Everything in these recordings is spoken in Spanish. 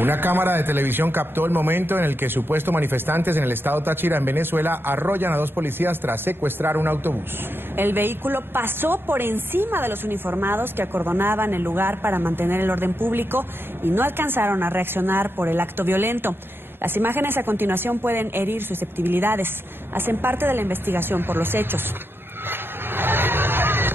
Una cámara de televisión captó el momento en el que supuestos manifestantes en el estado Táchira, en Venezuela, arrollan a dos policías tras secuestrar un autobús. El vehículo pasó por encima de los uniformados que acordonaban el lugar para mantener el orden público y no alcanzaron a reaccionar por el acto violento. Las imágenes a continuación pueden herir susceptibilidades. Hacen parte de la investigación por los hechos.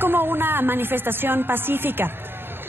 Como una manifestación pacífica.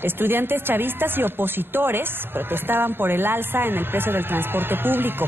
Estudiantes chavistas y opositores protestaban por el alza en el precio del transporte público.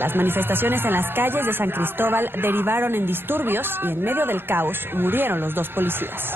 Las manifestaciones en las calles de San Cristóbal derivaron en disturbios y en medio del caos murieron los dos policías.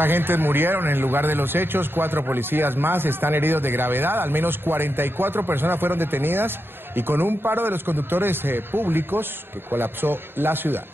Agentes murieron en el lugar de los hechos, cuatro policías más están heridos de gravedad, al menos 44 personas fueron detenidas y con un paro de los conductores eh, públicos que colapsó la ciudad.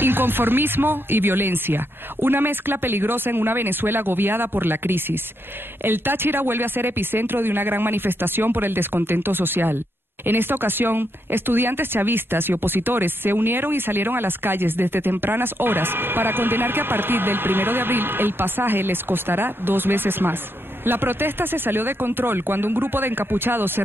Inconformismo y violencia, una mezcla peligrosa en una Venezuela agobiada por la crisis. El Táchira vuelve a ser epicentro de una gran manifestación por el descontento social. En esta ocasión, estudiantes chavistas y opositores se unieron y salieron a las calles desde tempranas horas para condenar que a partir del primero de abril el pasaje les costará dos veces más. La protesta se salió de control cuando un grupo de encapuchados se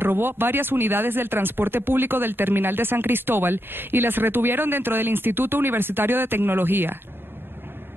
robó varias unidades del transporte público del terminal de San Cristóbal y las retuvieron dentro del Instituto Universitario de Tecnología.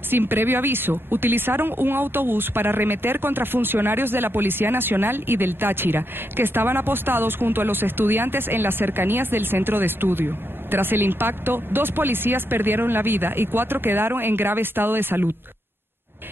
Sin previo aviso, utilizaron un autobús para arremeter contra funcionarios de la Policía Nacional y del Táchira, que estaban apostados junto a los estudiantes en las cercanías del centro de estudio. Tras el impacto, dos policías perdieron la vida y cuatro quedaron en grave estado de salud.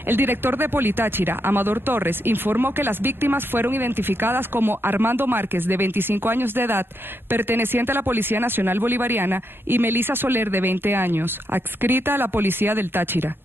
El director de Politáchira, Amador Torres, informó que las víctimas fueron identificadas como Armando Márquez, de 25 años de edad, perteneciente a la Policía Nacional Bolivariana, y Melisa Soler, de 20 años, adscrita a la Policía del Táchira.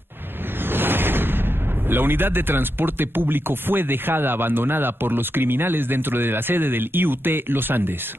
La unidad de transporte público fue dejada abandonada por los criminales dentro de la sede del IUT Los Andes.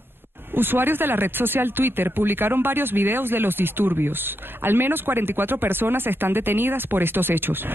Usuarios de la red social Twitter publicaron varios videos de los disturbios. Al menos 44 personas están detenidas por estos hechos.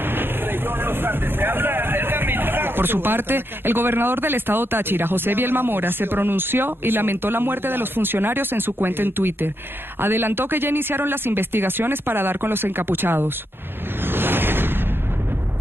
Por su parte, el gobernador del estado Táchira, José Bielma Mora, se pronunció y lamentó la muerte de los funcionarios en su cuenta en Twitter. Adelantó que ya iniciaron las investigaciones para dar con los encapuchados.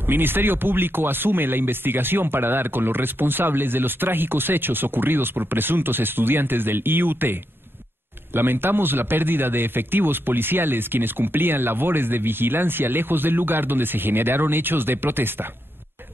Ministerio Público asume la investigación para dar con los responsables de los trágicos hechos ocurridos por presuntos estudiantes del IUT. Lamentamos la pérdida de efectivos policiales quienes cumplían labores de vigilancia lejos del lugar donde se generaron hechos de protesta.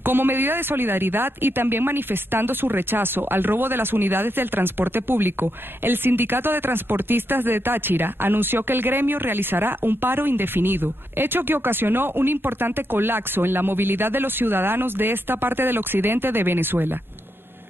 Como medida de solidaridad y también manifestando su rechazo al robo de las unidades del transporte público, el Sindicato de Transportistas de Táchira anunció que el gremio realizará un paro indefinido, hecho que ocasionó un importante colapso en la movilidad de los ciudadanos de esta parte del occidente de Venezuela.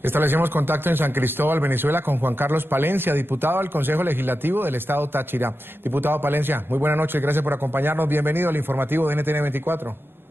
Establecemos contacto en San Cristóbal, Venezuela, con Juan Carlos Palencia, diputado al Consejo Legislativo del Estado Táchira. Diputado Palencia, muy buenas noches, gracias por acompañarnos. Bienvenido al informativo de NTN 24.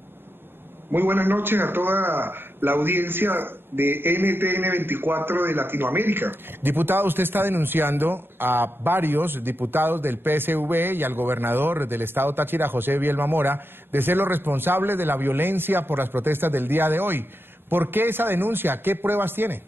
Muy buenas noches a toda la audiencia de NTN 24 de Latinoamérica. Diputado, usted está denunciando a varios diputados del PSV y al gobernador del estado Táchira, José Bielma Mora, de ser los responsables de la violencia por las protestas del día de hoy. ¿Por qué esa denuncia? ¿Qué pruebas tiene?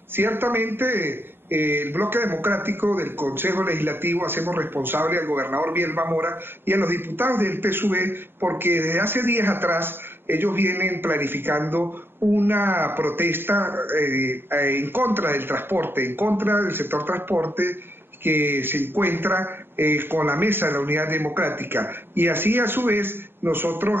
Ciertamente el bloque democrático del Consejo Legislativo hacemos responsable al gobernador Bielba Mora y a los diputados del PSUV porque desde hace días atrás ellos vienen planificando una protesta eh, en contra del transporte, en contra del sector transporte que se encuentra eh, con la mesa de la unidad democrática. Y así a su vez nosotros,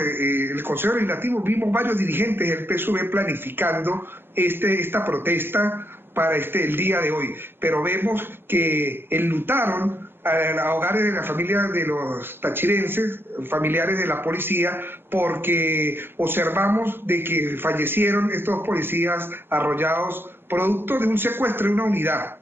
eh, el Consejo Legislativo, vimos varios dirigentes del PSUV planificando este, esta protesta para este, el día de hoy. Pero vemos que enlutaron a, hogares de la familia de los tachirenses, familiares de la policía, porque observamos de que fallecieron estos policías arrollados producto de un secuestro de una unidad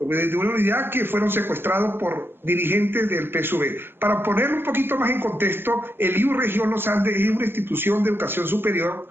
de una unidad que fueron secuestrados por dirigentes del PSUV. Para poner un poquito más en contexto, el IU Región Los Andes es una institución de educación superior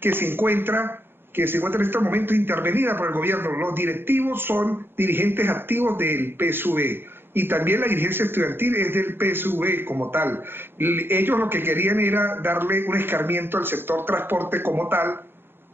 que se encuentra que se encuentra en este momento intervenida por el gobierno. Los directivos son dirigentes activos del PSUV y también la dirigencia estudiantil es del PSV como tal. Ellos lo que querían era darle un escarmiento al sector transporte como tal,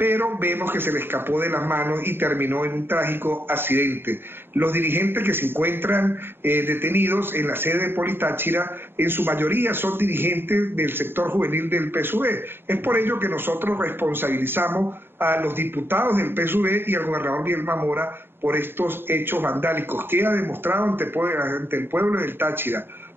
pero vemos que se le escapó de las manos y terminó en un trágico accidente. Los dirigentes que se encuentran eh, detenidos en la sede de Politáchira, en su mayoría son dirigentes del sector juvenil del PSUV. Es por ello que nosotros responsabilizamos a los diputados del PSUV y al gobernador Miguel Mamora por estos hechos vandálicos. que ha demostrado ante, ante el pueblo del Táchira,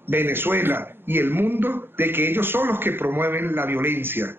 Venezuela y el mundo de que ellos son los que promueven la violencia?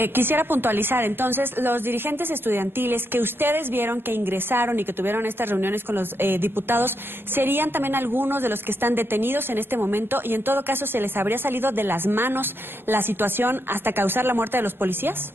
Eh, quisiera puntualizar entonces los dirigentes estudiantiles que ustedes vieron que ingresaron y que tuvieron estas reuniones con los eh, diputados, ¿serían también algunos de los que están detenidos en este momento y en todo caso se les habría salido de las manos la situación hasta causar la muerte de los policías?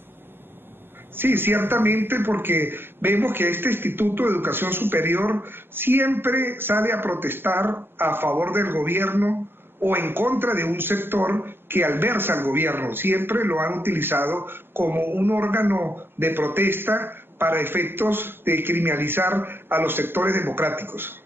Sí, ciertamente, porque vemos que este Instituto de Educación Superior siempre sale a protestar a favor del gobierno o en contra de un sector que alberza al gobierno. Siempre lo han utilizado como un órgano de protesta para efectos de criminalizar a los sectores democráticos.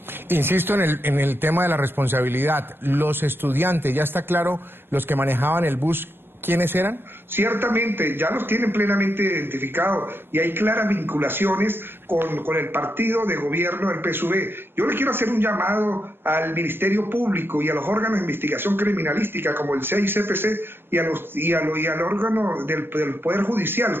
Insisto en el, en el tema de la responsabilidad. Los estudiantes, ya está claro, los que manejaban el bus ¿Quiénes eran? Ciertamente, ya los tienen plenamente identificados y hay claras vinculaciones con, con, el partido de gobierno del PSUV. Yo le quiero hacer un llamado al Ministerio Público y a los órganos de investigación criminalística como el CICPC y, a los, y, a y al órgano del, del Poder Judicial,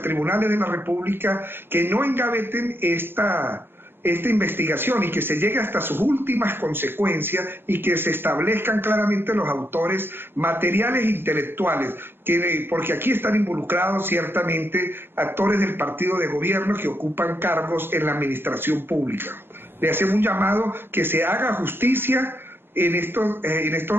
tribunales de la República, que no engaveten esta esta investigación y que se llegue hasta sus últimas consecuencias y que se establezcan claramente los autores materiales e intelectuales, que, porque aquí están involucrados ciertamente actores del partido de gobierno que ocupan cargos en la administración pública. Le hacemos un llamado que se haga justicia en estos, eh, en estos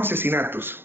asesinatos.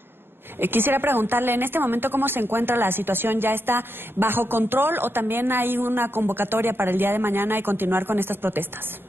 Eh, quisiera preguntarle, en este momento, ¿cómo se encuentra la situación? ¿Ya está bajo control o también hay una convocatoria para el día de mañana y continuar con estas protestas?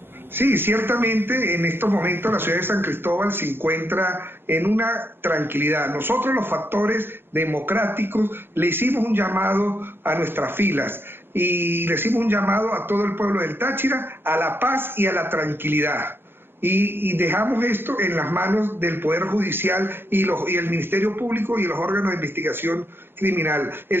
Sí, ciertamente en estos momentos la ciudad de San Cristóbal se encuentra en una tranquilidad. Nosotros los factores democráticos le hicimos un llamado a nuestras filas y le hicimos un llamado a todo el pueblo del Táchira a la paz y a la tranquilidad. Y, dejamos esto en las manos del Poder Judicial y, los, y el Ministerio Público y los órganos de investigación criminal. El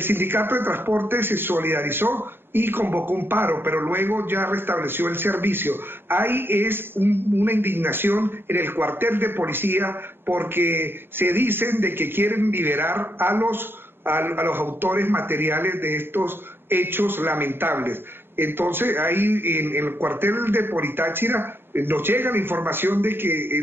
Sindicato de Transporte se solidarizó y convocó un paro, pero luego ya restableció el servicio. Ahí es una indignación en el cuartel de policía porque se dicen de que quieren liberar a los, a, los autores materiales de estos hechos lamentables. Entonces, ahí en, el cuartel de Politáchira nos llega la información de que eh,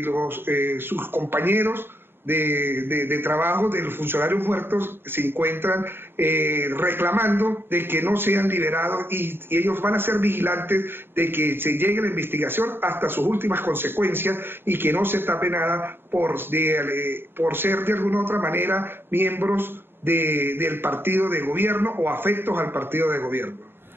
los, eh, sus compañeros de, trabajo de los funcionarios muertos se encuentran eh, reclamando de que no sean liberados y, ellos van a ser vigilantes de que se llegue la investigación hasta sus últimas consecuencias y que no se tape nada por, eh, por ser de alguna otra manera miembros del partido de gobierno o afectos al partido de gobierno.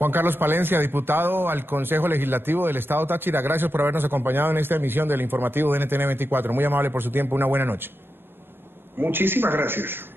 Juan Carlos Palencia, diputado al Consejo Legislativo del Estado Táchira, gracias por habernos acompañado en esta emisión del informativo de NTN 24. Muy amable por su tiempo, una buena noche. Muchísimas gracias.